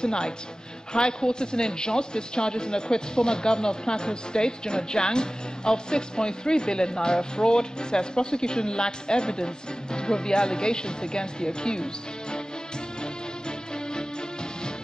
tonight. High Court sitting in discharges and acquits former governor of Plateau State, Jonah Jang, of 6.3 billion naira fraud, says prosecution lacked evidence to prove the allegations against the accused.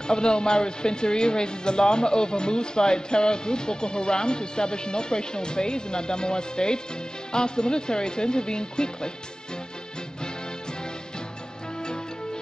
Governor Marius Fintiri raises alarm over moves by terror group Boko Haram to establish an operational base in Adamawa State, asks the military to intervene quickly.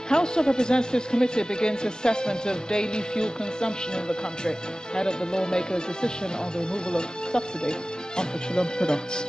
House of Representatives Committee begins assessment of daily fuel consumption in the country ahead of the lawmakers' decision on the removal of subsidy on petroleum products.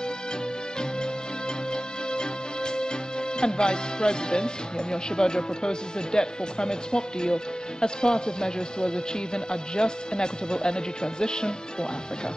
And Vice President Yemi Osinbajo proposes a debt for climate swap deal as part of measures towards achieving a just and equitable energy transition for Africa.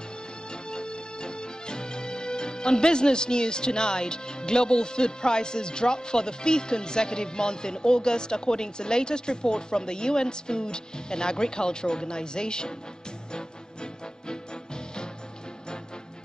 On business news tonight, global food prices dropped for the fifth consecutive month in August, according to latest report from the UN's Food and Agriculture Organization.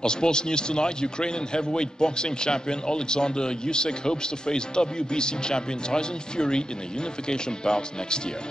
On sports news tonight, Ukrainian heavyweight boxing champion Alexander Usyk hopes to face WBC champion Tyson Fury in a unification bout next year.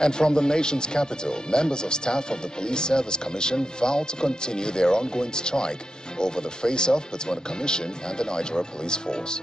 And from the nation's capital, members of staff of the Police Service Commission vow to continue their ongoing strike over the face-off between the Commission and the Nigeria Police Force.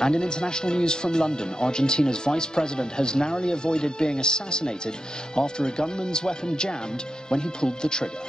And in international news from London, Argentina's vice president has narrowly avoided being assassinated after a gunman's weapon jammed when he pulled the trigger.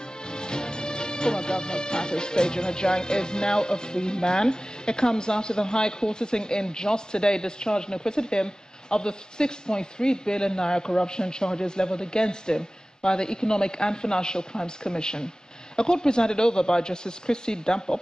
Former Governor of Plateau State, Jonah Jang, is now a free man. It comes after the High Court sitting in Jos today discharged and acquitted him of the 6.3 billion naira corruption charges leveled against him by the Economic and Financial Crimes Commission. A court presided over by Justice Christy Dabup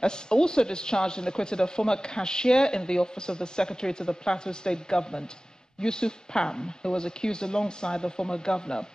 has uh, also discharged and acquitted a former cashier in the office of the Secretary to the Plateau State Government, Yusuf Pam, who was accused alongside the former governor.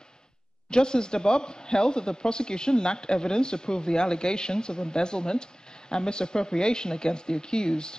Justice Dabup held that the prosecution lacked evidence to prove the allegations of embezzlement and misappropriation against the accused.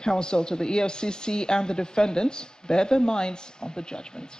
Counsel to the EFCC and the defendants bear their minds on the judgment.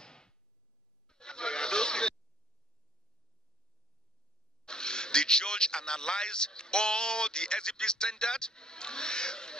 The judge analyzed all the SCP standard,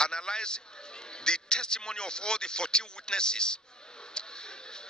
analyzed the testimony of all the 14 witnesses.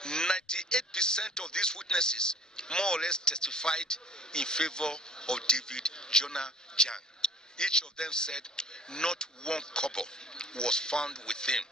98% of these witnesses more or less testified in favor of David Jonah Jang. Each of them said not one kobo was found with him.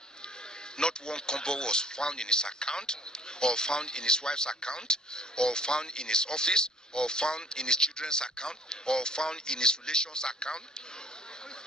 Not one kobo was found in his account, or found in his wife's account, or found in his office, or found in his children's account, or found in his relations account,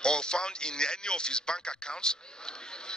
or found in any of his bank accounts.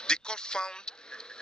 The court found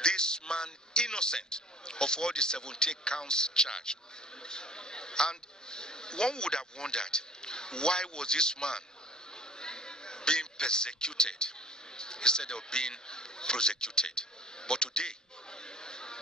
this man innocent of all the 17 counts charged. And one would have wondered why was this man being persecuted instead of being prosecuted. But today,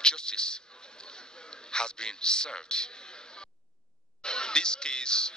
justice has been served. This case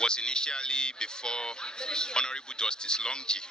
was initially before Honorable Justice Longji.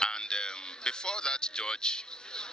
And um, before that judge,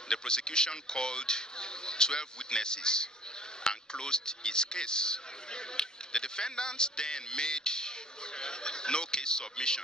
the prosecution called 12 witnesses and closed its case. The defendants then made no case submission.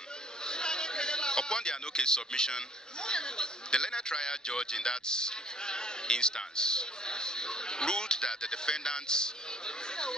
Upon their no case submission, the learned trial judge in that instance ruled that the defendants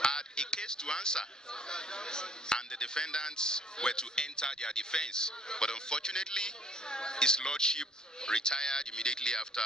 had a case to answer and the defendants were to enter their defense. But unfortunately, his lordship retired immediately after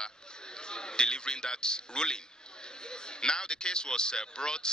delivering that ruling. Now the case was uh, brought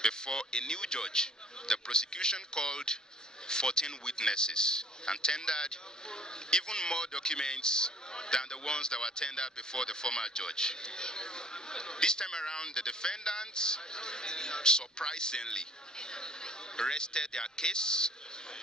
before a new judge. The prosecution called 14 witnesses and tendered even more documents than the ones that were tendered before the former judge. This time around, the defendants surprisingly rested their case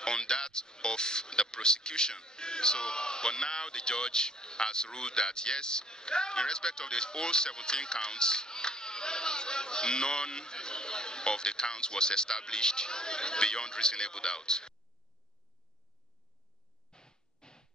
on that of the prosecution. So, but now the judge has ruled that yes, in respect of the whole 17 counts, none of the counts was established beyond reasonable doubt.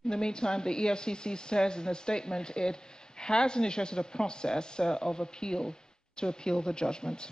In the meantime, the EFCC says in a statement it has initiated a process uh, of appeal to appeal the judgment.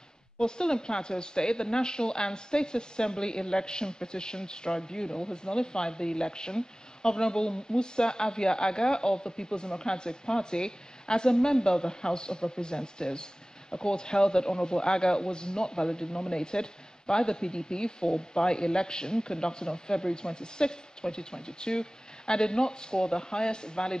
Well, still in Plateau State, the National and State Assembly Election Petitions Tribunal has nullified the election of Honorable Musa Avia Aga of the People's Democratic Party as a member of the House of Representatives. A court held that Honorable Aga was not validly nominated by the PDP for by-election conducted on February 26, 2022, and did not score the highest valid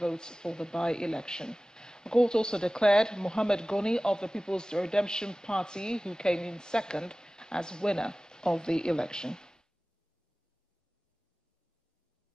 votes for the by-election. The court also declared Mohammed Goni of the People's Redemption Party, who came in second, as winner of the election.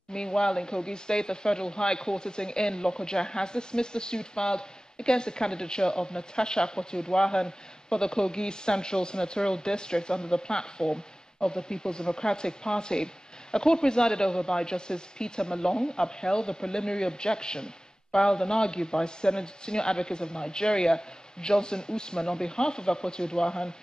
Meanwhile, in Kogi State, the Federal High Court sitting in Lokoja has dismissed the suit filed against the candidature of Natasha Akpoti-Uduaghan for the Kogi Central Senatorial District under the platform of the People's Democratic Party. A court presided over by Justice Peter Malong upheld the preliminary objection filed and argued by Senior Advocates of Nigeria, Johnson Usman, on behalf of Akpoti-Uduaghan,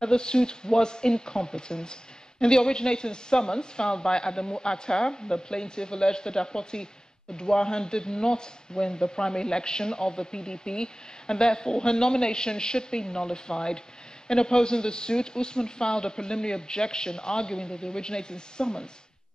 that the suit was incompetent in the originating summons filed by Adamu Atta, the plaintiff alleged that Akpoti Uduaghan did not win the primary election of the PDP and therefore her nomination should be nullified. In opposing the suit, Usman filed a preliminary objection arguing that the originating summons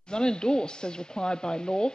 is not endorsed as required by law,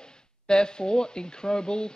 therefore incurable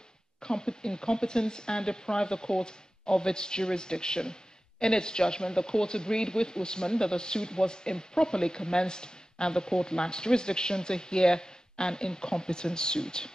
incompetence and deprive the court of its jurisdiction. In its judgment, the court agreed with Usman that the suit was improperly commenced and the court lacks jurisdiction to hear an incompetent suit.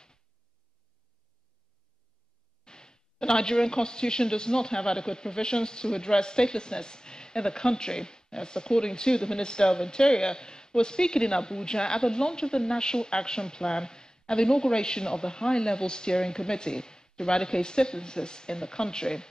The Nigerian constitution does not have adequate provisions to address statelessness in the country, as according to the Minister of Interior, who was speaking in Abuja at the launch of the National Action Plan and the inauguration of the High Level Steering Committee to eradicate statelessness in the country.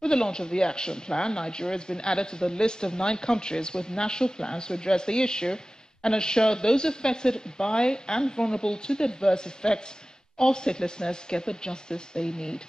With the launch of the action plan, Nigeria has been added to the list of nine countries with national plans to address the issue and assure those affected by and vulnerable to the adverse effects of statelessness get the justice they need.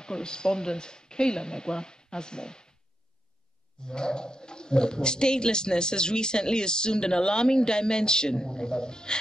Our correspondent, Kayla Megwa, has more. Statelessness has recently assumed an alarming dimension,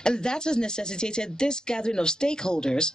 and that has necessitated this gathering of stakeholders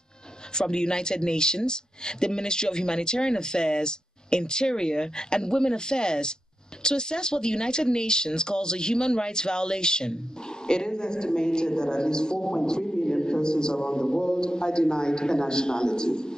from the United Nations, the Ministry of Humanitarian Affairs, Interior, and Women Affairs to assess what the United Nations calls a human rights violation. It is estimated that at least 4.3 million persons around the world are denied a nationality.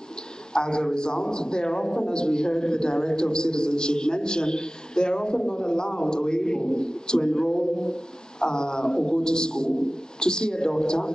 As a result, they are often, as we heard the Director of Citizenship mention, they are often not allowed or able to enroll uh, or go to school, to see a doctor,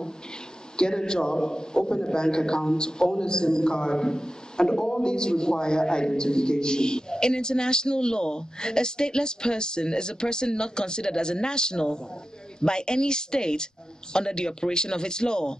get a job, open a bank account, own a SIM card, and all these require identification. In international law, a stateless person is a person not considered as a national by any state under the operation of its law.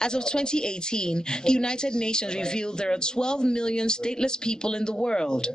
As of 2018, the United Nations revealed there are 12 million stateless people in the world.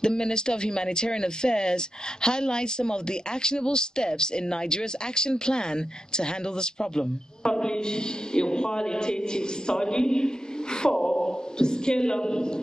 The Minister of Humanitarian Affairs highlights some of the actionable steps in Nigeria's action plan to handle this problem. Publish a qualitative study for to scale up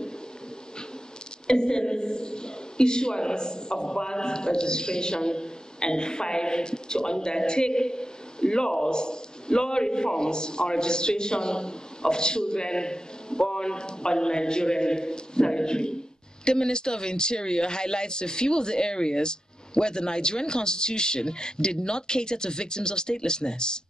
essence issuance of birth registration and five to undertake laws, law reforms on registration of children born on Nigerian territory. The Minister of Interior highlights a few of the areas where the Nigerian constitution did not cater to victims of statelessness.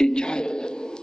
A child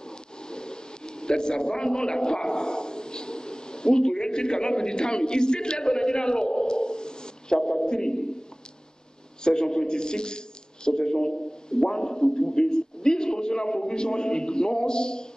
that's abandoned at birth, whose parentage cannot be determined, is stateless by Nigerian law. Chapter 3, Section 26, Subsection 1 to 2 is this constitutional provision ignores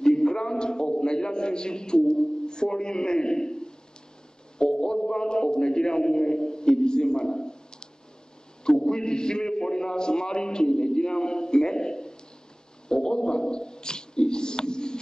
the grant of Nigerian citizenship to foreign men or husband of Nigerian women in the same manner. To quit the female foreigners married to Nigerian man or husband is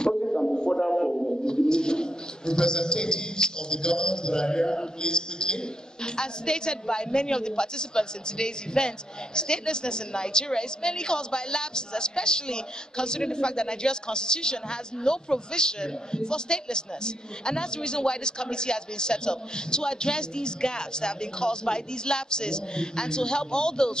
project can be further from discrimination. Representatives of the government that are here, please quickly. As stated by many of the participants in today's event, statelessness in Nigeria is mainly caused by lapses, especially considering the fact that Nigeria's constitution has no provision for statelessness. And that's the reason why this committee has been set up, to address these gaps that have been caused by these lapses and to help all those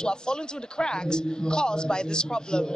who are falling through the cracks caused by this problem.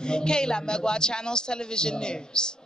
Kayla Megwa, Channels Television News.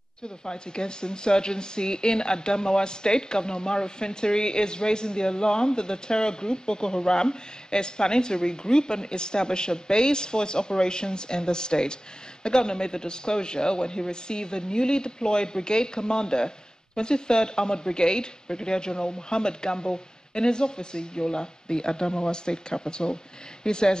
To the fight against insurgency in Adamawa State, Governor Umaru Fintiri is raising the alarm that the terror group Boko Haram is planning to regroup and establish a base for its operations in the state. The governor made the disclosure when he received the newly deployed brigade commander, 23rd Armored Brigade, Brigadier General Muhammad Gambo, in his office in Yola, the Adamawa state capital. He says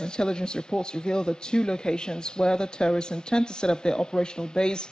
intelligence reports reveal the two locations where the terrorists intend to set up their operational base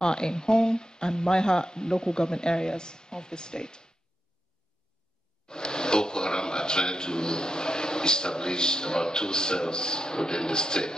are in Hong and Maiha local government areas of the state. Boko Haram are trying to establish about two cells within the state,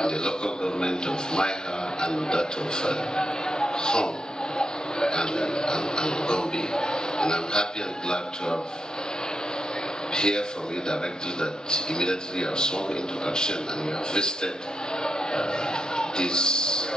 and the local government of Maiha and that of uh, Hong and, and, and Gombe. And I'm happy and glad to have hear from you directly that immediately you have swung into action and you have visited uh, these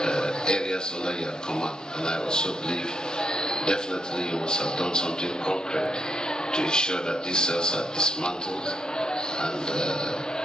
uh, areas under your command. And I also believe definitely you must have done something concrete to ensure that these cells are dismantled and uh,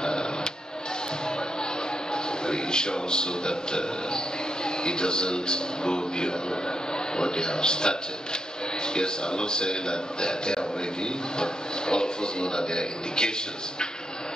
uh, ensure also that uh, it doesn't go beyond what they have started. Yes, I'm not saying that they are there already, but all of us know that there are indications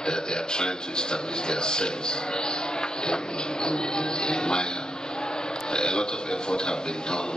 that they are trying to establish their cells in, in, in, in A lot of effort have been done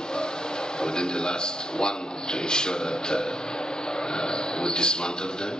within the last one to ensure that uh, uh, we dismantle them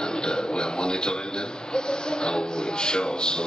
and uh, we are monitoring them. And we will ensure also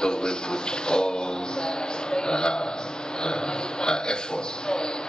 government put all uh, uh, effort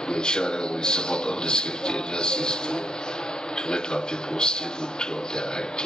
to ensure that we support all the security agencies to, to make our people stay to their high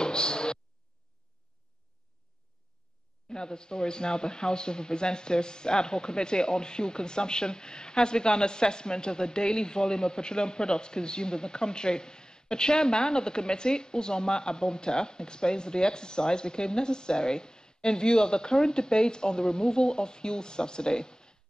clothes. In other stories now, the House of Representatives Ad Hoc Committee on Fuel Consumption has begun assessment of the daily volume of petroleum products consumed in the country. The chairman of the committee, Uzoma Abonta, explains that the exercise became necessary in view of the current debate on the removal of fuel subsidy,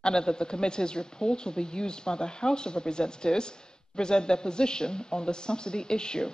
and that the committee's report will be used by the House of Representatives to present their position on the subsidy issue.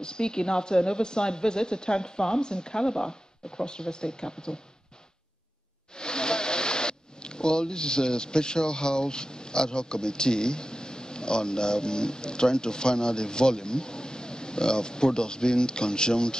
Speaking after an oversight visit to tank farms in Calabar, the Cross River State capital. Well, this is a special house ad hoc committee on um, trying to find out the volume of products being consumed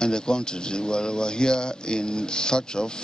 in the country. Well, we're here in search of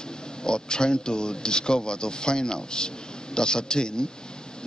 or trying to discover, to find out, to ascertain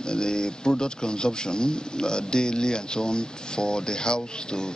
the product consumption uh, daily and so on for the house to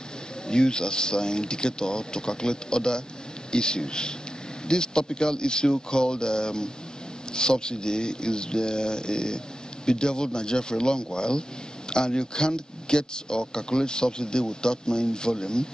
use as an indicator to calculate other issues. This topical issue called um, subsidy is the, bedeviled Nigeria for a long while, and you can't get or calculate subsidy without knowing volume.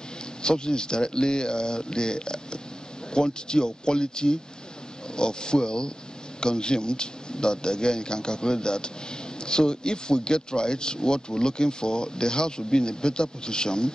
Subsidy is directly uh, the quantity or quality of fuel consumed that again you can calculate that. So if we get right what we're looking for, the house will be in a better position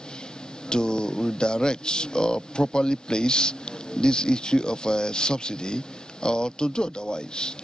to redirect or properly place this issue of a subsidy or to do otherwise.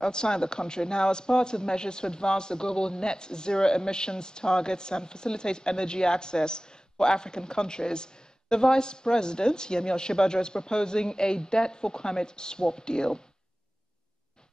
Outside the country now, as part of measures to advance the global net zero emissions targets and facilitate energy access for African countries, the Vice President, Yemi Osinbajo, is proposing a debt for climate swap deal.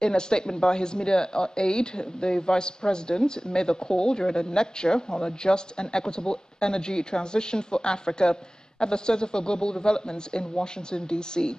In a statement by his media uh, aide, the Vice President made the call during a lecture on a just and equitable energy transition for Africa at the Center for Global Development in Washington, D.C.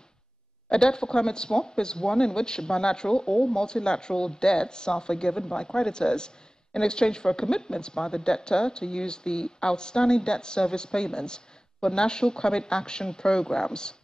A debt for climate swap is one in which bilateral or multilateral debts are forgiven by creditors in exchange for commitments by the debtor to use the outstanding debt service payments for national climate action programs.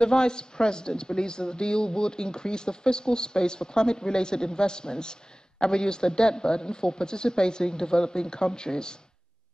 The Vice President believes that the deal would increase the fiscal space for climate related investments and reduce the debt burden for participating developing countries.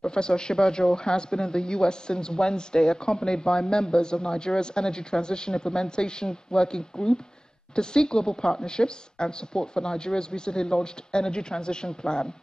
Professor Osinbajo has been in the U.S. since Wednesday, accompanied by members of Nigeria's Energy Transition Implementation Working Group to seek global partnerships and support for Nigeria's recently launched Energy Transition Plan.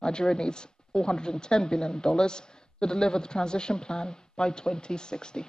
Nigeria needs $410 billion to deliver the transition plan by 2060.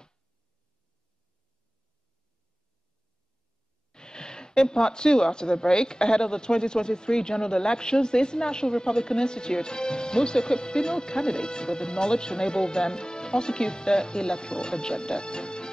In part two, after the break, ahead of the 2023 general elections, the International Republican Institute moves to equip female candidates with the knowledge to enable them to prosecute their electoral agenda.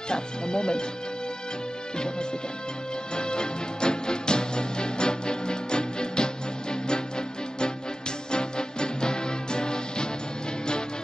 That's in a moment. To join us again.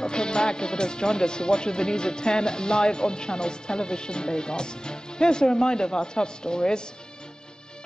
Welcome back. If it has joined us, you're watching the news at 10 live on Channels Television Lagos. Here's a reminder of our top stories.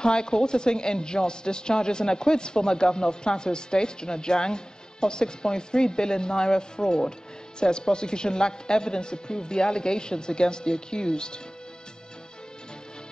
High Court sitting in Jos discharges and acquits former governor of Plateau State, Jonah Jang, of 6.3 billion naira fraud. Says prosecution lacked evidence to prove the allegations against the accused.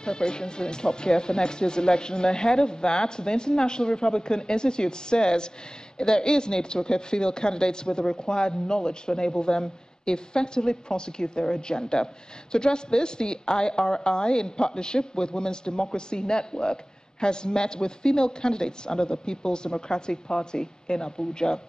Preparations are in top gear for next year's election. And ahead of that, the International Republican Institute says there is need to equip female candidates with the required knowledge to enable them effectively prosecute their agenda. To address this, the IRI, in partnership with Women's Democracy Network, has met with female candidates under the People's Democratic Party in Abuja.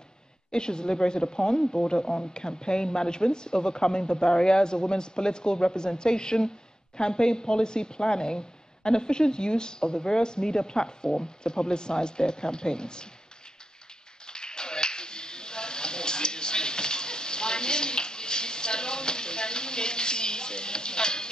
Issues deliberated upon border on campaign management, overcoming the barriers of women's political representation, campaign policy planning, and efficient use of the various media platform to publicize their campaigns.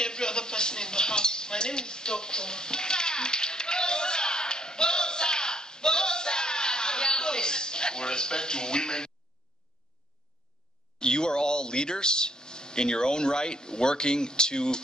every other person in the house. My name is Doctor. With respect to women, you are all leaders in your own right, working to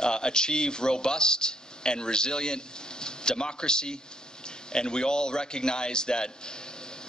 uh, achieve robust and resilient democracy. And we all recognize that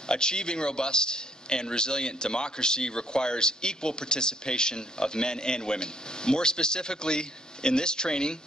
achieving robust and resilient democracy requires equal participation of men and women. More specifically, in this training,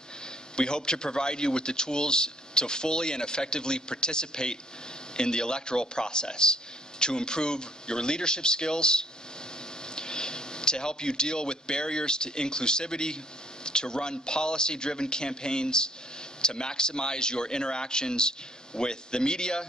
we hope to provide you with the tools to fully and effectively participate in the electoral process, to improve your leadership skills, to help you deal with barriers to inclusivity, to run policy-driven campaigns, to maximize your interactions with the media,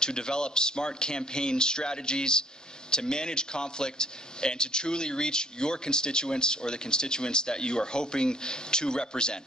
to develop smart campaign strategies, to manage conflict, and to truly reach your constituents or the constituents that you are hoping to represent.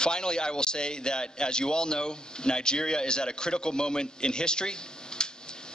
Finally, I will say that, as you all know, Nigeria is at a critical moment in history.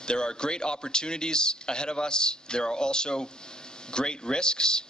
There are great opportunities ahead of us. There are also great risks.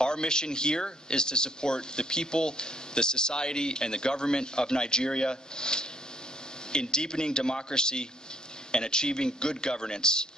Our mission here is to support the people, the society, and the government of Nigeria in deepening democracy and achieving good governance.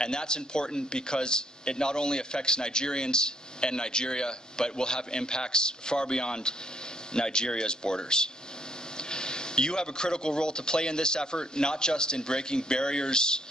And that's important because it not only affects Nigerians and Nigeria, but will have impacts far beyond Nigeria's borders. You have a critical role to play in this effort, not just in breaking barriers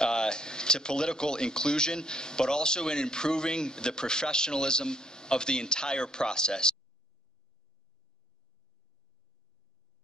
uh, to political inclusion, but also in improving the professionalism of the entire process.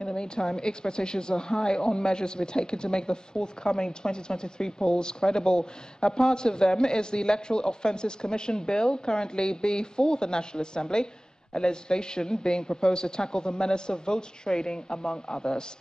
In the meantime, expectations are high on measures to be taken to make the forthcoming 2023 polls credible. A part of them is the Electoral Offences Commission bill currently before the National Assembly, a legislation being proposed to tackle the menace of vote trading, among others.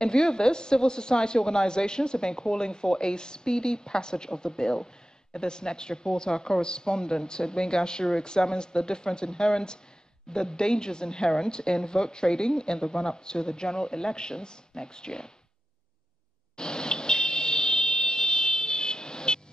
In view of this, civil society organizations have been calling for a speedy passage of the bill. In this next report, our correspondent, Benga Shuru, examines the different inherent the dangers inherent in vote trading in the run up to the general elections next year.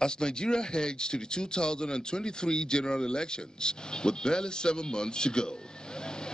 As Nigeria heads to the 2023 general elections with barely seven months to go,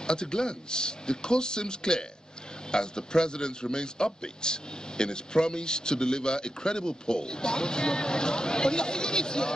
at a glance, the course seems clear as the president remains upbeat in his promise to deliver a credible poll.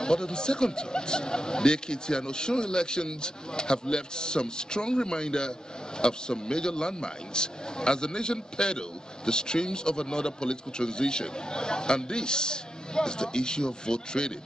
But on second thought, the Ekiti and Osun elections have left some strong reminder of some major landmines as the nation pedal the streams of another political transition. And this is the issue of vote trading.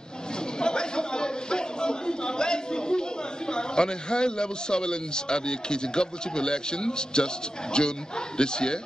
On a high-level surveillance at the Ekiti governorship elections just June this year,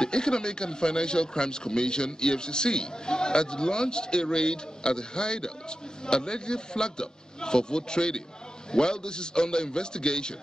the Economic and Financial Crimes Commission, EFCC, had launched a raid at the hideout allegedly flagged up for vote trading. While this is under investigation,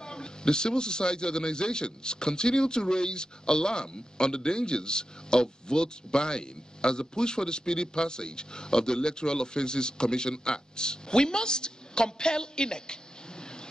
the civil society organizations continue to raise alarm on the dangers of vote buying as the push for the speedy passage of the Electoral Offences Commission Act. We must compel INEC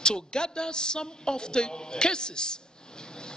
to gather some of the cases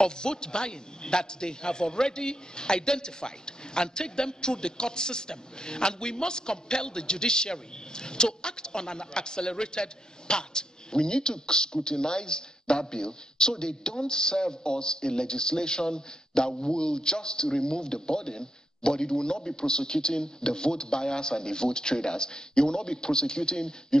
of vote buying that they have already identified and take them through the court system. And we must compel the judiciary to act on an accelerated path. We need to scrutinize that bill. So they don't serve us a legislation that will just remove the burden but it will not be prosecuting the vote buyers and the vote traders. It will not be prosecuting, you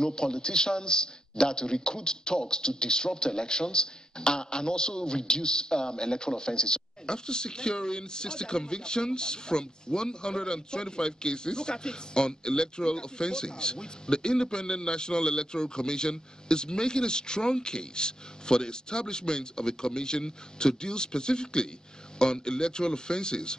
know, politicians that recruit talks to disrupt elections uh, and also reduce um, electoral offenses. After securing 60 convictions from 125 cases on electoral offenses, the Independent National Electoral Commission is making a strong case for the establishment of a commission to deal specifically on electoral offenses,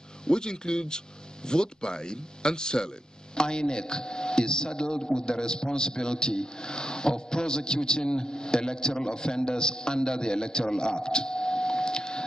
which includes vote buying and selling. INEC is saddled with the responsibility of prosecuting electoral offenders under the Electoral Act.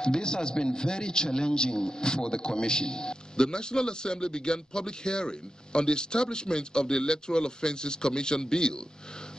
This has been very challenging for the Commission. The National Assembly began public hearing on the establishment of the Electoral Offences Commission Bill,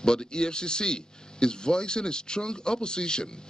but the EFCC is voicing a strong opposition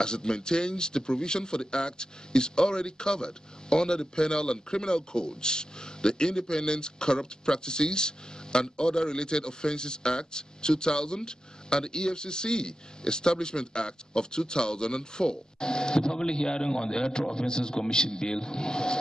as it maintains the provision for the Act is already covered under the Penal and Criminal Codes, the Independent Corrupt Practices and Other Related Offences Act 2000 and the EFCC Establishment Act of 2004. The public hearing on the Electoral Offences Commission Bill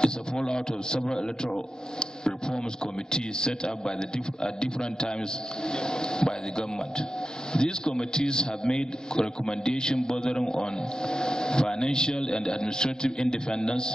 is a fallout of several electoral reforms committees set up by the diff at different times by the government. These committees have made recommendations bordering on financial and administrative independence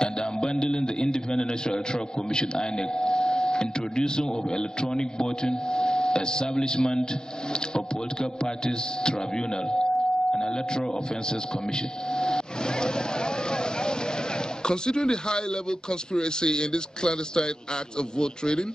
and unbundling the Independent National Electoral Commission INEC, introducing of electronic voting, establishment of political parties tribunal, and electoral offences commission. Considering the high-level conspiracy in this clandestine act of vote trading,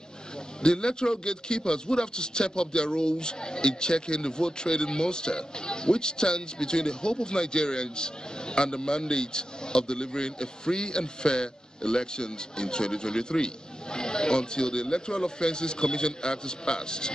the electoral gatekeepers would have to step up their roles in checking the vote trading monster, which stands between the hope of Nigerians and the mandate of delivering a free and fair elections in 2023 until the Electoral Offences Commission Act is passed.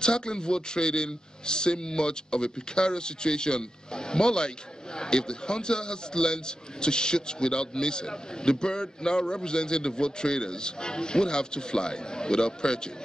Tackling vote trading seems much of a precarious situation, more like if the hunter has learned to shoot without missing, the bird now representing the vote traders would have to fly without perching.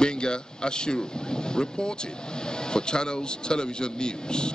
Benga Ashuru reporting for Channels Television News.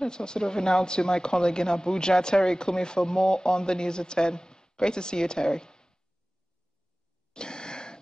Let's also over now to my colleague in Abuja, Terry Kumi, for more on the news at 10. Great to see you, Terry.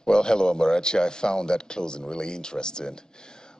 Well, hello, Amarachi. I found that closing really interesting.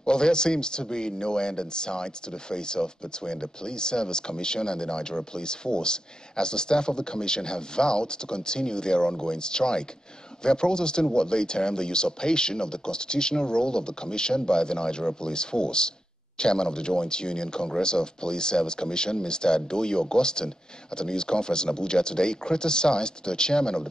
Well, there seems to be no end in sight to the face-off between the Police Service Commission and the Nigeria Police Force, as the staff of the commission have vowed to continue their ongoing strike. They are protesting what they term the usurpation of the constitutional role of the commission by the Nigeria Police Force. Chairman of the Joint Union Congress of Police Service Commission, Mr. Doyo Augustine, at a news conference in Abuja today, criticized the chairman of the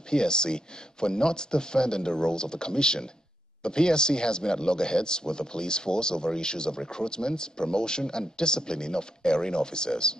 PSC for not defending the roles of the commission. The PSC has been at loggerheads with the police force over issues of recruitment, promotion, and disciplining of erring officers.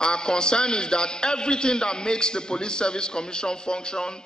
Our concern is that everything that makes the Police Service Commission function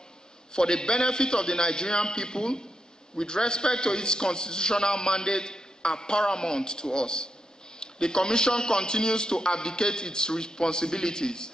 for the benefit of the Nigerian people, with respect to its constitutional mandate, are paramount to us. The Commission continues to abdicate its responsibilities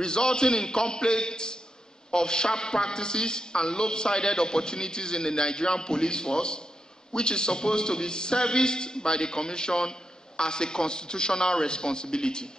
resulting in complaints of sharp practices and lopsided opportunities in the Nigerian police force, which is supposed to be serviced by the Commission as a constitutional responsibility.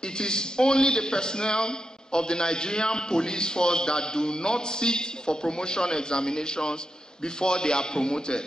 It is only the personnel of the Nigerian police force that do not sit for promotion examinations before they are promoted.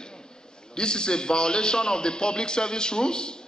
This is a violation of the public service rules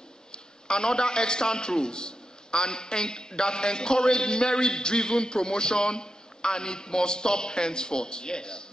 and other extant rules and en- that encourage merit-driven promotion and it must stop henceforth. Yes.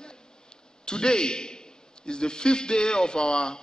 Today is the fifth day of our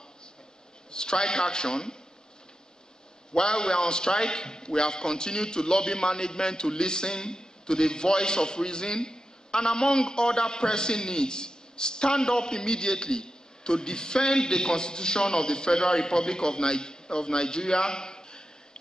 strike action. While we are on strike, we have continued to lobby management to listen to the voice of reason and among other pressing needs, stand up immediately to defend the Constitution of the Federal Republic of, Ni- of Nigeria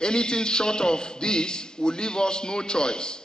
Anything short of this will leave us no choice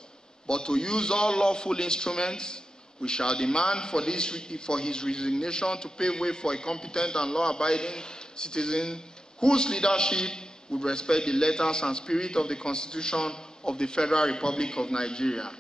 but to use all lawful instruments. We shall demand for, this, for his resignation to pave way for a competent and law-abiding citizen whose leadership would respect the letters and spirit of the Constitution of the Federal Republic of Nigeria.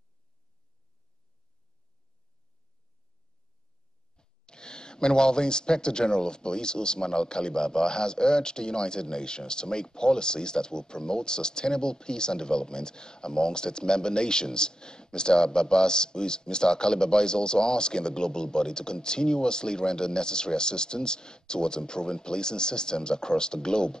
Meanwhile, the Inspector General of Police, Usman Alkali Baba, has urged the United Nations to make policies that will promote sustainable peace and development amongst its member nations. Mr. Babas, Mr. Alkali Baba is also asking the global body to continuously render necessary assistance towards improving policing systems across the globe.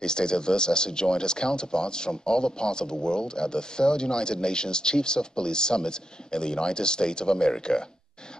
He stated this as he joined his counterparts from other parts of the world at the third United Nations Chiefs of Police Summit in the United States of America.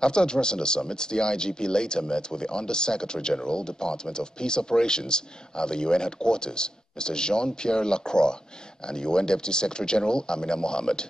After addressing the summit, the IGP later met with the Under-Secretary General, Department of Peace Operations at the UN headquarters, Mr. Jean-Pierre Lacroix, and UN Deputy Secretary General Amina Mohammed.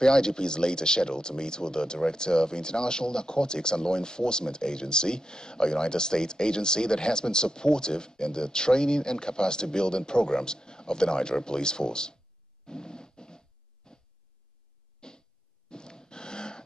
The IGP is later scheduled to meet with the Director of International Narcotics and Law Enforcement Agency, a United States agency that has been supportive in the training and capacity building programs of the Nigeria Police Force.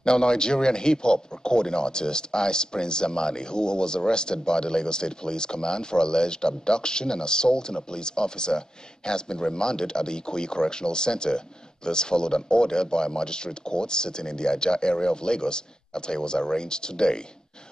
Now, Nigerian hip-hop recording artist Ice Prince Zamani, who was arrested by the Lagos State Police Command for alleged abduction and assault on a police officer, has been remanded at the Ikoyi Correctional Center. This followed an order by a magistrate court sitting in the Aja area of Lagos after he was arraigned today.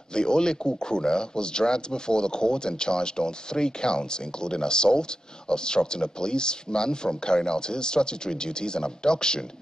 The Oleku crooner was dragged before the court and charged on three counts, including assault, obstructing a policeman from carrying out his statutory duties, and abduction.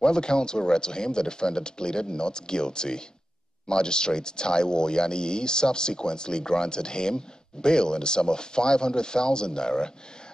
When the counts were read to him, the defendant pleaded not guilty. Magistrate Taiwo Yaniyi subsequently granted him bail in the sum of 500,000 naira,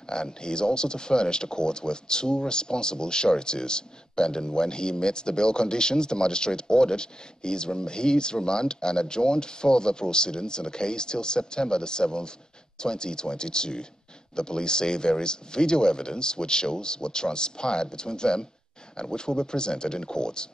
and he is also to furnish the court with two responsible sureties. Pending when he meets the bail conditions, the magistrate ordered his, rem remand and adjourned further proceedings in the case till September the 7th, 2022. The police say there is video evidence which shows what transpired between them and which will be presented in court.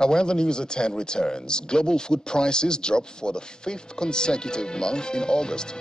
Now, when the news at 10 returns, global food prices dropped for the fifth consecutive month in August,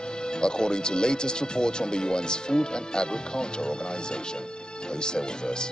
according to latest report from the UN's Food and Agriculture Organization. Please stay with us.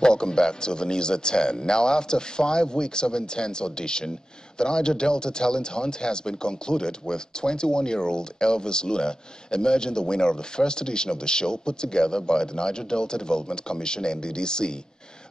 Welcome back to at 10. Now, after five weeks of intense audition, the Niger Delta talent hunt has been concluded with 21-year-old Elvis Luna emerging the winner of the first edition of the show put together by the Niger Delta Development Commission, NDDC.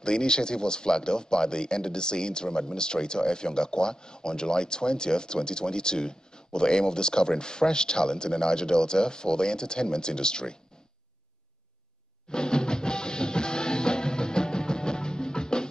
The initiative was flagged off by the NDDC Interim Administrator Effiong Akwa on July 20, 2022, with the aim of discovering fresh talent in the Niger Delta for the entertainment industry.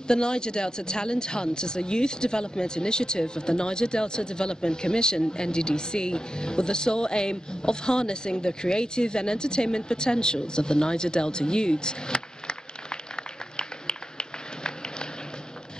The Niger Delta Talent Hunt is a youth development initiative of the Niger Delta Development Commission, NDDC, with the sole aim of harnessing the creative and entertainment potentials of the Niger Delta youths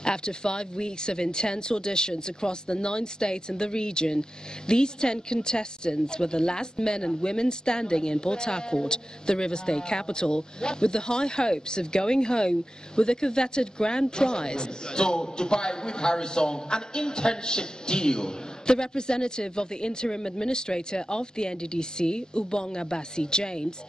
After five weeks of intense auditions across the nine states in the region, these 10 contestants were the last men and women standing in Port Harcourt, the River State capital, with the high hopes of going home with a coveted grand prize. So Dubai with Harrison, an internship deal the representative of the interim administrator of the NDDC, Ubong Abasi James,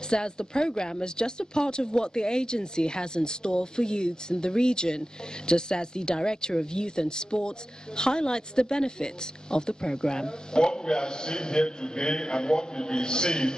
says the program is just a part of what the agency has in store for youths in the region, just as the director of youth and sports highlights the benefits of the program. What we are seeing here today and what we will see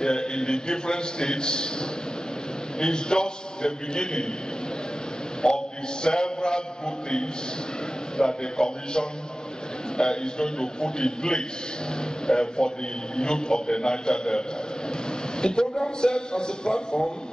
uh, in the different states is just the beginning of the several good things that the Commission uh, is going to put in place uh, for the youth of the Niger Delta. The program serves as a platform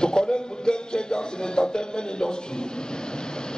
to connect with them traders in the entertainment industry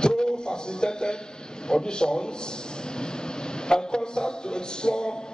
through facilitated auditions and concerts to explore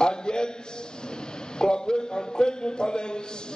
and yet collaborate and create new talents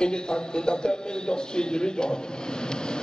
in the entertainment industry in the region.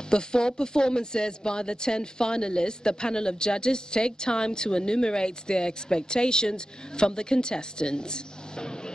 Before performances by the 10 finalists, the panel of judges take time to enumerate their expectations from the contestants.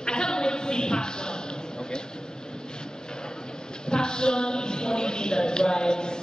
I can't wait to see passion. Okay. Passion is the only thing that drives,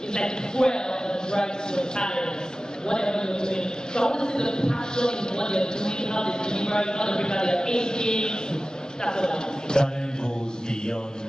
it's like the fuel that drives your talent, whatever you're doing. So I want to see the passion in what they're doing, how they're delivering, how they prepare their ace games. That's what I want to see. Talent goes beyond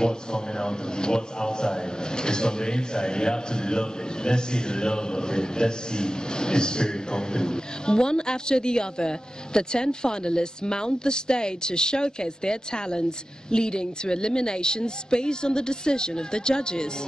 what's coming out of you, what's outside. It's from the inside. You have to love it. Let's see the love of it. Let's see the spirit come through. One after the other, the 10 finalists mount the stage to showcase their talents, leading to eliminations based on the decision of the judges.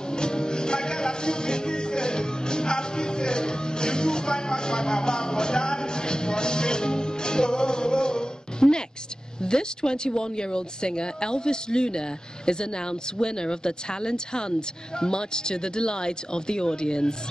Next, this 21-year-old singer, Elvis Luna, is announced winner of the talent hunt, much to the delight of the audience.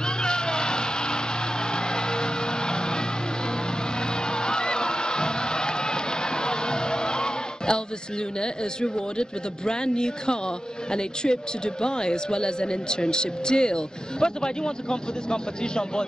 Elvis Luna is rewarded with a brand new car and a trip to Dubai as well as an internship deal. First of all, I didn't want to come for this competition, but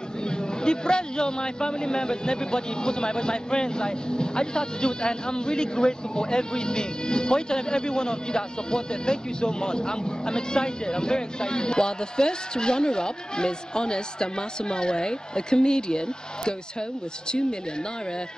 the pressure of my family members and everybody put on my, my friends, I, I just had to do it and I'm really grateful for everything. For each and every one of you that supported, thank you so much. I'm, I'm excited, I'm very excited. While the first runner-up, Ms. Honest Amasumawe, a comedian, goes home with 2 million naira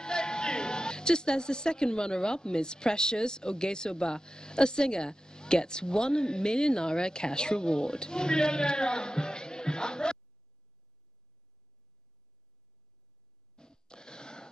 just as the second runner-up, Ms. Precious Ogesoba, a singer, gets 1 million naira cash reward.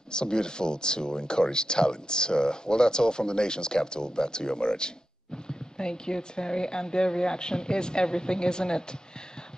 So beautiful to encourage talent. Uh, well, that's all from the nation's capital. Back to you, Amarachi. Thank you, Terry. And their reaction is everything, isn't it?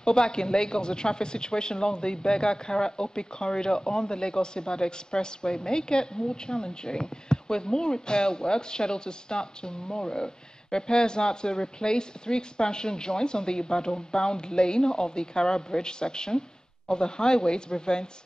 Well, back in Lagos, the traffic situation along the Berger Kara Opi corridor on the Lagos Ibadan Expressway may get more challenging, with more repair works scheduled to start tomorrow. Repairs are to replace three expansion joints on the Ibadan bound lane of the Kara Bridge section of the highway to prevent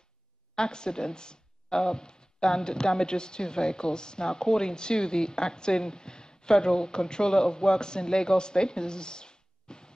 accidents uh, and damages to vehicles. Now, according to the acting federal controller of works in Lagos State, Mrs.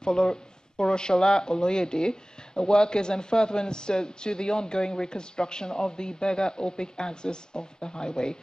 Foroshola Oloyede, work is in furtherance uh, to the ongoing reconstruction of the Berger Opic axis of the highway.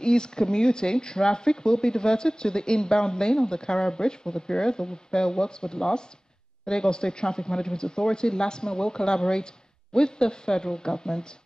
East commuting traffic will be diverted to the inbound lane on the Kara Bridge for the period the repair works would last. The Lagos State Traffic Management Authority, LASMA, will collaborate with the federal government,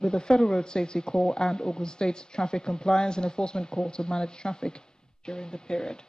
with the Federal Road Safety Corps and Ogun State Traffic Compliance and Enforcement Corps to manage traffic during the period.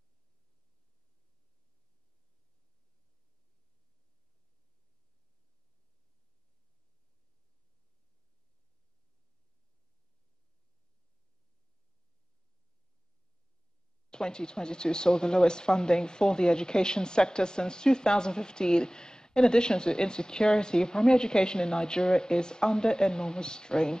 2022 saw the lowest funding for the education sector since 2015. In addition to insecurity, primary education in Nigeria is under enormous strain.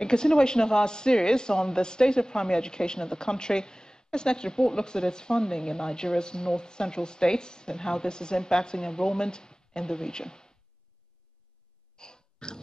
In continuation of our series on the state of primary education in the country, this next report looks at its funding in Nigeria's north central states and how this is impacting enrollment in the region.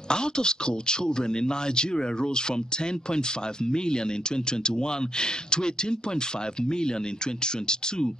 Out of school children in Nigeria rose from 10.5 million in 2021 to 18.5 million in 2022.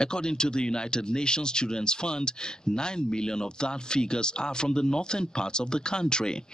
According to the United Nations Children's Fund, 9 million of that figures are from the northern parts of the country.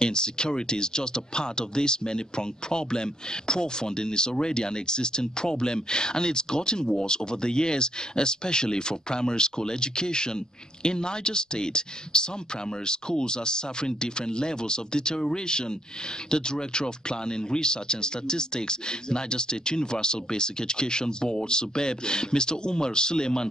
Insecurity is just a part of this many-pronged problem. Poor funding is already an existing problem and it's gotten worse over the years, especially for primary school education. In Niger State, some primary schools are suffering different levels of deterioration. The Director of Planning, Research and Statistics, Niger State Universal Basic Education Board, SUBEB, Mr. Umar Suleiman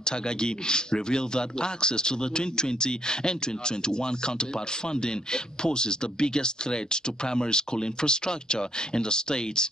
Tagagi, revealed that access to the 2020 and 2021 counterpart funding poses the biggest threat to primary school infrastructure in the state.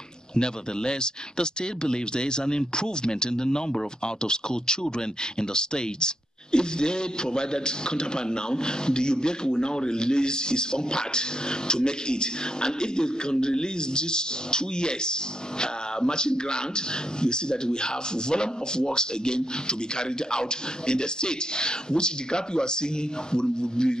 Nevertheless, the state believes there is an improvement in the number of out-of-school children in the state. If they provided counterpart now, the UBEC will now release its own part to make it. And if they can release this two years uh, matching grant, you see that we have volume of works again to be carried out in the state, which the gap you are seeing will, will be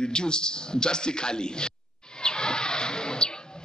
reduced drastically.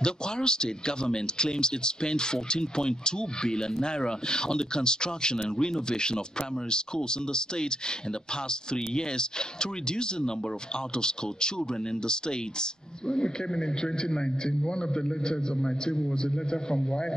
The Kwara state government claims it spent 14.2 billion naira on the construction and renovation of primary schools in the state in the past three years to reduce the number of out-of-school children in the state. When we came in in 2019, one of the letters on my table was a letter from WAEC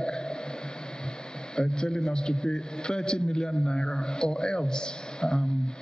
uh, telling us to pay 30 million naira or else um,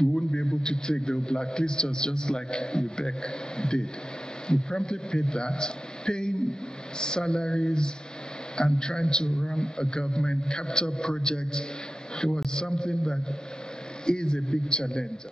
we wouldn't be able to take the blacklist us just like UBEC did. We promptly paid that paying salaries and trying to run a government capital project, it was something that is a big challenge.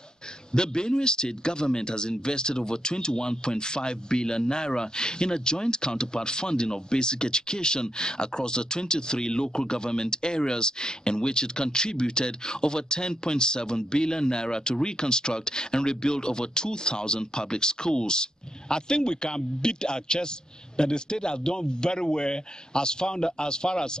The Benue state government has invested over 21.5 billion naira in a joint counterpart funding of basic education across the 23 local government areas, in which it contributed over 10.7 billion naira to reconstruct and rebuild over 2,000 public schools. I think we can beat our chest that the state has done very well as, found, as far as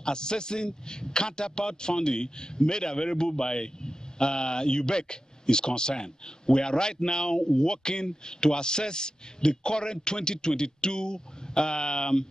assessing counterpart funding made available by uh, UBEC is concerned. We are right now working to assess the current 2022 um,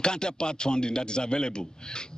counterpart funding that is available.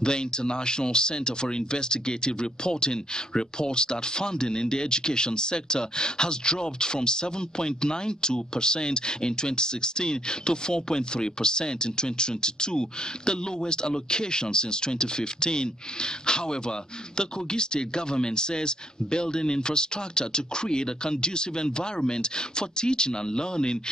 The International Center for Investigative Reporting reports that funding in the education sector has dropped from 7.92% in 2016 to 4.3% in 2022, the lowest allocation since 2015. However, the Kogi state government says building infrastructure to create a conducive environment for teaching and learning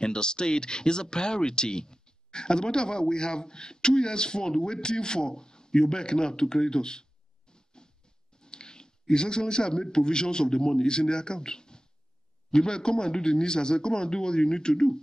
in the state is a priority. As a matter of fact, we have two years fund waiting for UBEC now to credit us. His Excellency have made provisions of the money. It's in the account. UBEC, come and do the needs. I said, come and do what you need to do.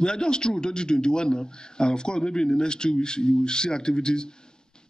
We are just through 2021 now. And of course, maybe in the next two weeks, you will see activities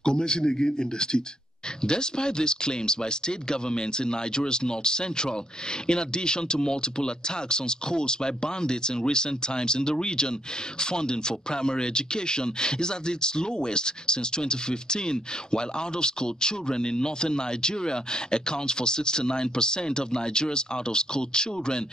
commencing again in the state. Despite these claims by state governments in Nigeria's north central, in addition to multiple attacks on schools by bandits in recent times in the region, funding for primary education is at its lowest since 2015, while out-of-school children in northern Nigeria accounts for 69% of Nigeria's out-of-school children.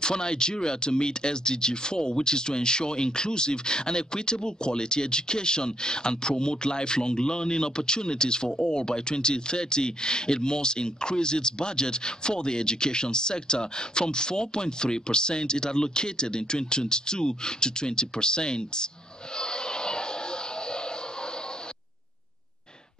For Nigeria to meet SDG 4, which is to ensure inclusive and equitable quality education and promote lifelong learning opportunities for all by 2030, it must increase its budget for the education sector from 4.3% it allocated in 2022 to 20%.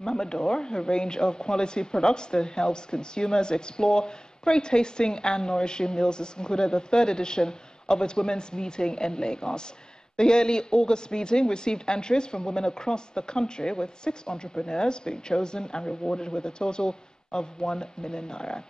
Mamador, a range of quality products that helps consumers explore great tasting and nourishing meals, has concluded the third edition of its women's meeting in Lagos. The early August meeting received entries from women across the country, with six entrepreneurs being chosen and rewarded with a total of 1 million naira.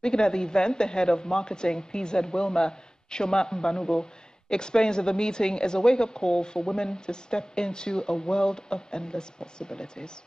Speaking at the event, the head of marketing, PZ Wilmar Chioma Mbanugo, explains that the meeting is a wake-up call for women to step into a world of endless possibilities.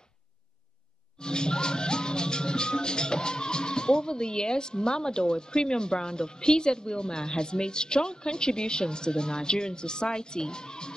Over the years, Mamador, a premium brand of PZ Wilmar, has made strong contributions to the Nigerian society,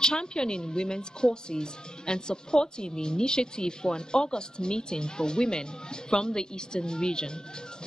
championing women's causes and supporting the initiative for an August meeting for women from the eastern region.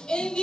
In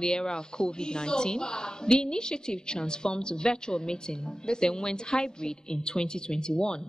the era of COVID-19, the initiative transformed to virtual meeting, then went hybrid in 2021.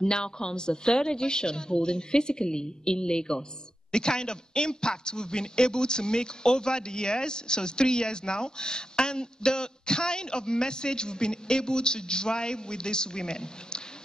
Now comes the third edition holding physically in Lagos. The kind of impact we've been able to make over the years, so three years now, and the kind of message we've been able to drive with these women.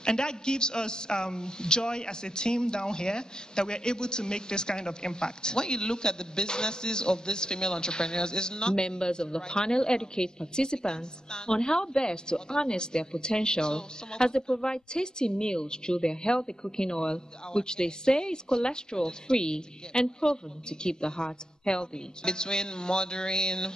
And that gives us um, joy as a team down here that we're able to make this kind of impact. When you look at the businesses of these female entrepreneurs, it's not. Members of the panel educate participants on how best to harness their potential as they provide tasty meals through their healthy cooking oil, which they say is cholesterol free and proven to keep the heart healthy. Between mothering,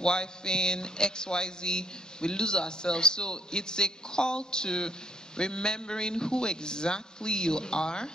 wifing, XYZ, we lose ourselves. So it's a call to remembering who exactly you are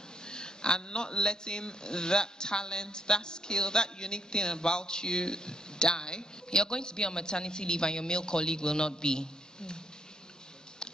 and not letting that talent, that skill, that unique thing about you die. You're going to be on maternity leave and your male colleague will not be.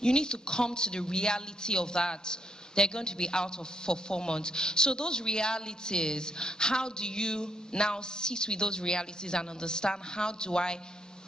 You need to come to the reality of that. They're going to be out of for four months. So those realities, how do you now sit with those realities and understand how do I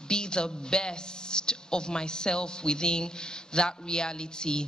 be the best of myself within that reality.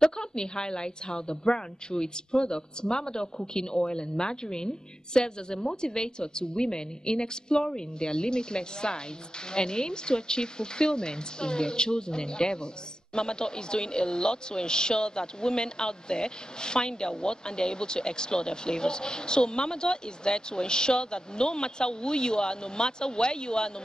The company highlights how the brand, through its products, Mamador cooking oil and margarine, serves as a motivator to women in exploring their limitless sides and aims to achieve fulfillment in their chosen endeavors. Mamador is doing a lot to ensure that women out there find their worth and they're able to explore their flavors. So Mamador is there to ensure that no matter who you are, no matter where you are, no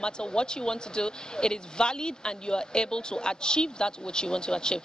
matter what you want to do, it is valid and you are able to achieve that which you want to achieve.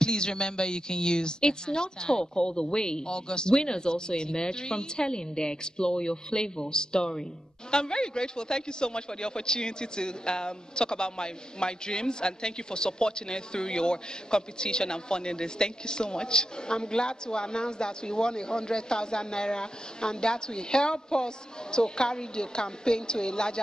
Please remember you can use. It's not talk all the way. August Winners also emerge from telling their Explore Your Flavor story. I'm very grateful. Thank you so much for the opportunity to um, talk about my, my dreams and thank you for supporting it through your competition and funding this. Thank you so much. I'm glad to announce that we won a 100,000 naira and that will help us to carry the campaign to a larger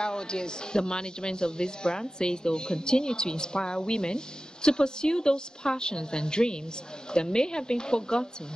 audience. The management of this brand says they will continue to inspire women to pursue those passions and dreams that may have been forgotten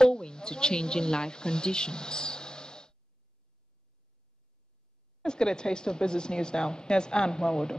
owing to changing life conditions. Let's get a taste of business news now. Here's Anne Nwawodo.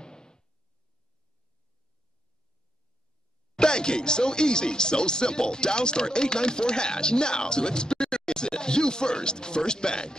Banking so easy, so simple. Dial star 894 hash now to experience it. You first, First Bank.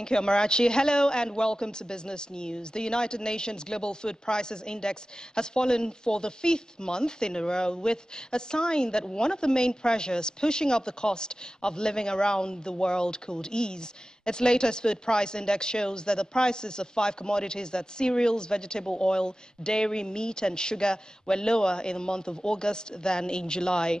Thank you, Amarachi. Hello and welcome to Business News. The United Nations Global Food Prices Index has fallen for the fifth month in a row with a sign that one of the main pressures pushing up the cost of living around the world could ease. Its latest food price index shows that the prices of five commodities that cereals, vegetable oil, dairy, meat and sugar were lower in the month of August than in July.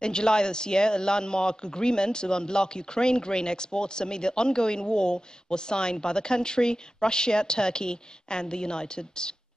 In July this year, a landmark agreement to unblock Ukraine grain exports amid the ongoing war was signed by the country, Russia, Turkey and the United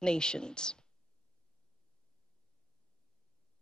Nations.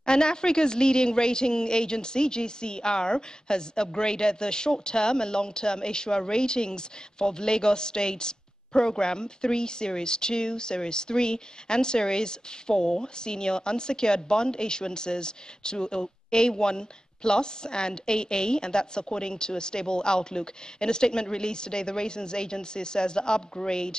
And Africa's leading rating agency, GCR, has upgraded the short-term and long-term issuer ratings for Lagos State's program 3 Series 2, Series 3, and Series 4 senior unsecured bond issuances to A1 Plus and AA, and that's according to a stable outlook. In a statement released today, the ratings agency says the upgrade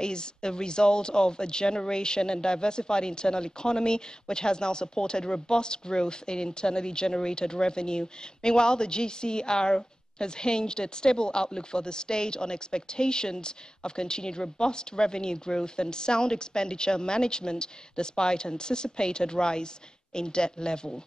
is a result of a generation and diversified internal economy, which has now supported robust growth in internally generated revenue. Meanwhile, the GCR has hinged its stable outlook for the state on expectations of continued robust revenue growth and sound expenditure management despite anticipated rise in debt level.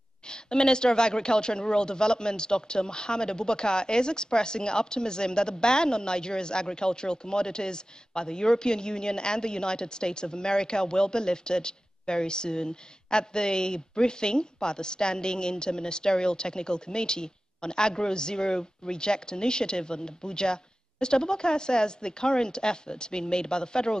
The Minister of Agriculture and Rural Development, Dr. Mohamed Abubakar, is expressing optimism that the ban on Nigeria's agricultural commodities by the European Union and the United States of America will be lifted very soon. At the briefing by the Standing Interministerial Technical Committee on Agro Zero Reject Initiative in Abuja, Mr. Abubakar says the current effort being made by the federal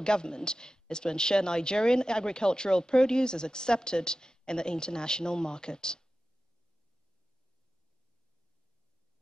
government is to ensure Nigerian agricultural produce is accepted in the international market.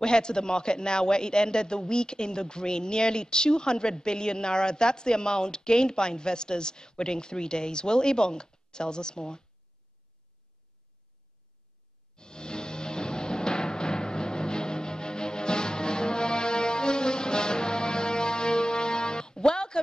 We head to the market now where it ended the week in the green, nearly 200 billion naira. That's the amount gained by investors within three days. Will Ibong tells us more.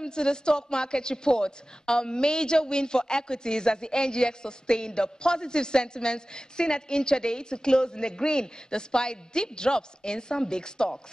Welcome to the stock market report. A major win for equities as the NGX sustained the positive sentiments seen at intraday to close in the green despite deep drops in some big stocks.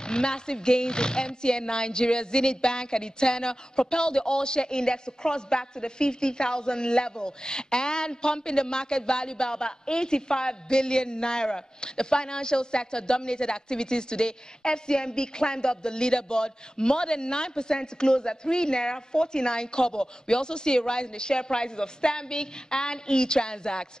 Massive gains in MTN Nigeria, Zenith Bank and Eterna propelled the all-share index to cross back to the 50,000 level and pumping the market value by about 85 billion naira. The financial sector dominated activities today. FCMB climbed up the leaderboard more than 9% to close at 3 naira 49 kobo. We also see a rise in the share prices of Stanbic and eTranzact.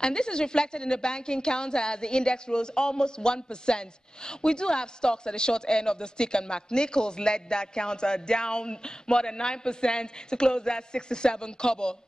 And this is reflected in the banking counter as the index rose almost 1%. We do have stocks at the short end of the stick, and McNichols led that counter down more than 9% to close at 67 kobo.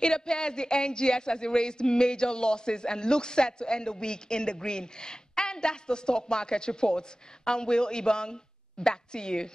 It appears the NGX has erased major losses and looks set to end the week in the green. And that's the stock market report. I'm Will Ibang. Back to you.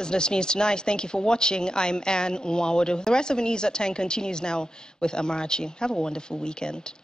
Business News Tonight. Thank you for watching. I'm Anne Nwawodo. The rest of the news at 10 continues now with Amarachi. Have a wonderful weekend.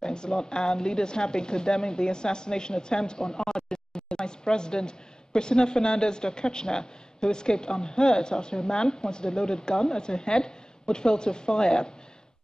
Thanks a lot, Anne. Leaders have been condemning the assassination attempt on Argentine Vice President Cristina Fernandez de Kirchner, who escaped unhurt after a man pointed a loaded gun at her head, which failed to fire.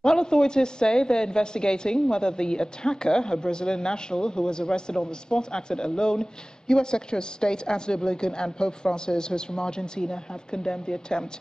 While authorities say they're investigating whether the attacker, a Brazilian national who was arrested on the spot, acted alone, U.S. Secretary of State Antony Blinken and Pope Francis, who is from Argentina, have condemned the attempt.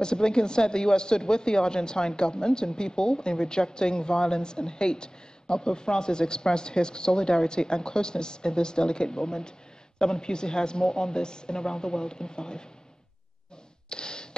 Mr. Blinken said the U.S. stood with the Argentine government and people in rejecting violence and hate. While Pope Francis expressed his solidarity and closeness in this delicate moment. Simon Pusey has more on this in Around the World in Five.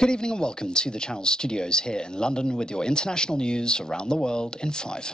Good evening and welcome to the Channel studios here in London with your international news around the world in five.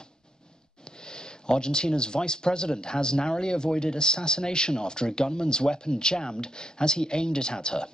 Argentina's vice president has narrowly avoided assassination after a gunman's weapon jammed as he aimed it at her.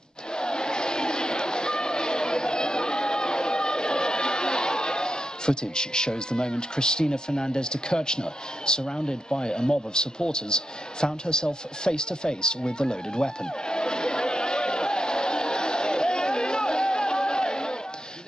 Footage shows the moment Cristina Fernandez de Kirchner, surrounded by a mob of supporters, found herself face to face with the loaded weapon.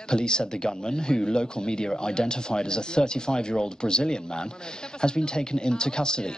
Police said the gunman, who local media identified as a 35-year-old Brazilian man, has been taken into custody.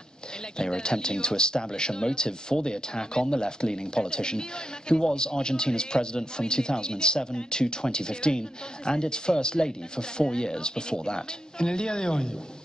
They are attempting to establish a motive for the attack on the left-leaning politician, who was Argentina's president from 2007 to 2015 and its first lady for four years before that.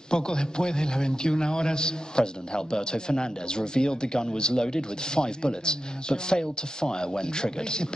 Poco después de las 21 horas. President Alberto Fernandez revealed the gun was loaded with five bullets, but failed to fire when triggered. In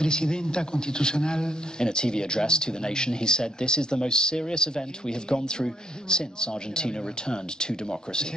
a TV address to the nation, he said, This is the most serious event we have gone through since Argentina returned to democracy.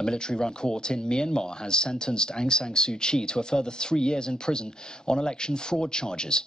A military-run court in Myanmar has sentenced Aung San Suu Kyi to a further three years in prison on election fraud charges.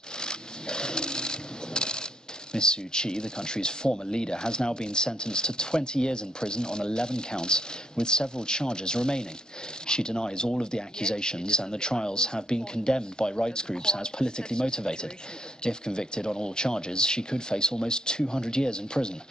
Ms. Suu Kyi, the country's former leader, has now been sentenced to 20 years in prison on 11 counts, with several charges remaining. She denies all of the accusations, and the trials have been condemned by rights groups as politically motivated. If convicted on all charges, she could face almost 200 years in prison.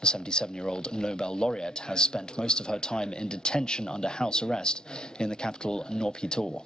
The 77-year-old Nobel laureate has spent most of her time in detention under house arrest in the capital Naypyidaw.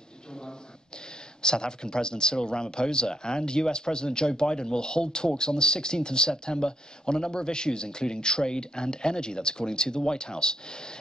South African President Cyril Ramaphosa and US President Joe Biden will hold talks on the 16th of September on a number of issues, including trade and energy. That's according to the White House.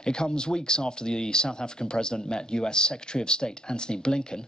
It comes weeks after the South African president met US Secretary of State Antony Blinken.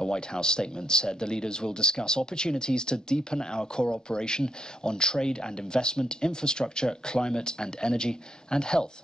A White House statement said the leaders will discuss opportunities to deepen our cooperation on trade and investment, infrastructure, climate and energy, and health.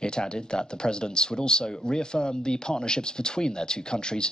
It added that the presidents would also reaffirm the partnerships between their two countries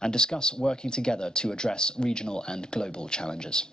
and discuss working together to address regional and global challenges.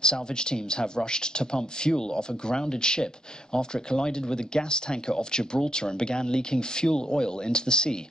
Salvage teams have rushed to pump fuel off a grounded ship after it collided with a gas tanker off Gibraltar and began leaking fuel oil into the sea.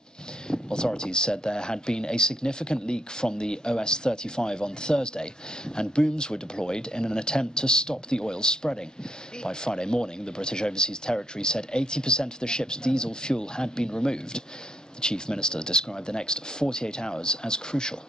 Authorities said there had been a significant leak from the OS-35 on Thursday, and booms were deployed in an attempt to stop the oil spreading. By Friday morning, the British Overseas Territory said 80% of the ship's diesel fuel had been removed. The Chief Minister described the next 48 hours as crucial.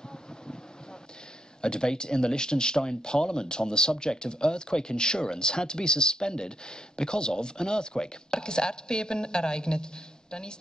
A debate in the Liechtenstein parliament on the subject of earthquake insurance had to be suspended because of an earthquake.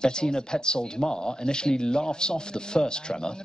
Bettina Petzold-Mähr initially laughs off the first tremor.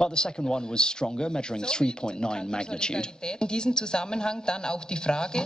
But the second one was stronger, measuring 3.9 magnitude. In diesem Zusammenhang dann auch die Frage,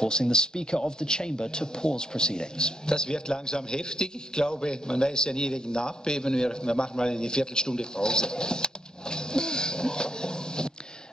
forcing the Speaker of the Chamber to pause proceedings. Das wird langsam heftig. Ich glaube, man weiß ja nie wegen Nachbeben. Wir, wir machen mal eine Viertelstunde Pause.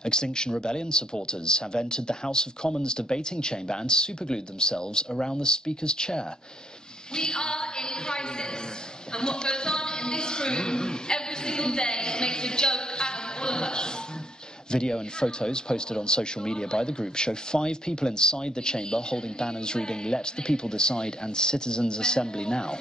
Extinction Rebellion supporters have entered the House of Commons debating chamber and superglued themselves around the Speaker's chair. We are in crisis, and what goes on in this room every single day makes a joke out of all of us. Video and photos posted on social media by the group show five people inside the chamber holding banners reading Let the People Decide and Citizens Assembly Now.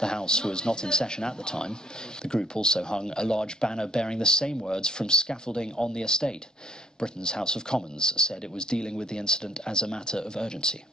The House was not in session at the time. The group also hung a large banner bearing the same words from scaffolding on the estate. Britain's House of Commons said it was dealing with the incident as a matter of urgency.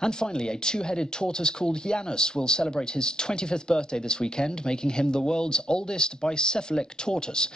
And finally, a two-headed tortoise called Janus will celebrate his 25th birthday this weekend, making him the world's oldest bicephalic tortoise.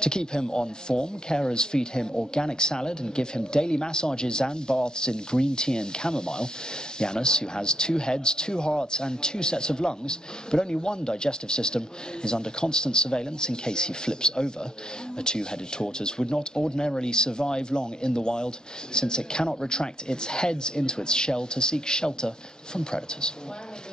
To keep him on form, carers feed him organic salad and give him daily massages and baths in green tea and chamomile. Janus, who has two heads, two hearts and two sets of lungs, but only one digestive system, is under constant surveillance in case he flips over. A two-headed tortoise would not ordinarily survive long in the wild, since it cannot retract its heads into its shell to seek seek shelter from predators.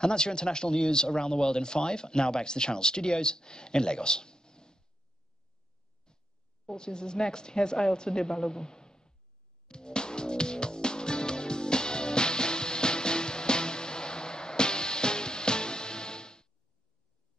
And that's your international news around the world in five. Now back to the channel studios in Lagos. Forces is next. Here's Ayotunde Balogun.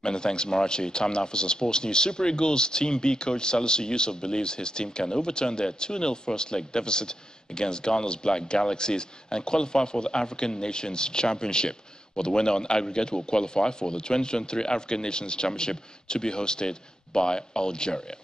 Many thanks, Marachi. Time now for some sports news. Super Eagles Team B coach Salisu Yusuf believes his team can overturn their 2-0 first leg deficit against Ghana's Black Galaxies and qualify for the African Nations Championship. Well, the winner on aggregate will qualify for the 2023 African Nations Championship to be hosted by Algeria.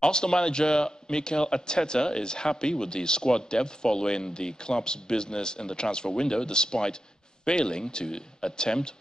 Arsenal manager Mikel Arteta is happy with the squad depth following the club's business in the transfer window, despite failing to attempt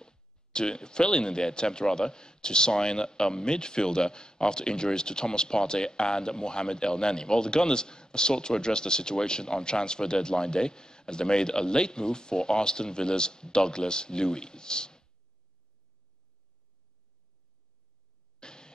to failing in their attempt rather to sign a midfielder after injuries to Thomas Partey and Mohamed Elneny. Well, the Gunners sought to address the situation on transfer deadline day as they made a late move for Aston Villa's Douglas Luiz.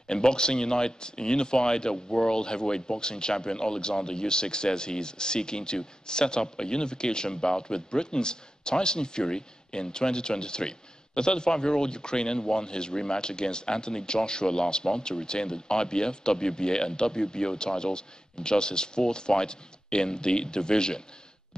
In boxing, Unite, unified world heavyweight boxing champion Alexander Usyk says he's seeking to set up a unification bout with Britain's Tyson Fury in 2023. The 35-year-old Ukrainian won his rematch against Anthony Joshua last month to retain the IBF, WBA and WBO titles in just his fourth fight in the division.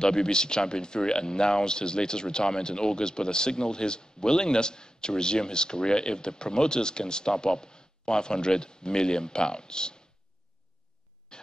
WBC champion Fury announced his latest retirement in August, but has signaled his willingness to resume his career if the promoters can stop up 500 million pounds.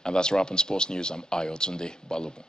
And that's wrap on sports news. I'm Ayotunde Balogun.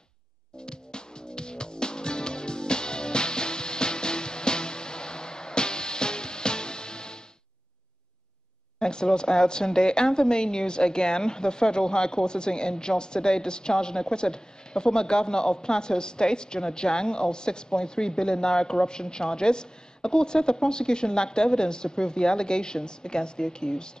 Thanks a lot, Ayotunde. And the main news again. The Federal High Court sitting in Jos today discharged and acquitted the former governor of Plateau State, Jonah Jang, of 6.3 billion naira corruption charges. The court said the prosecution lacked evidence to prove the allegations against the accused.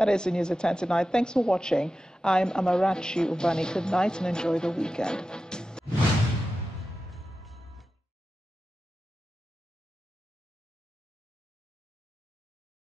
That is the news at 10 tonight. Thanks for watching. I'm Amarachi Ubani. Good night and enjoy the weekend.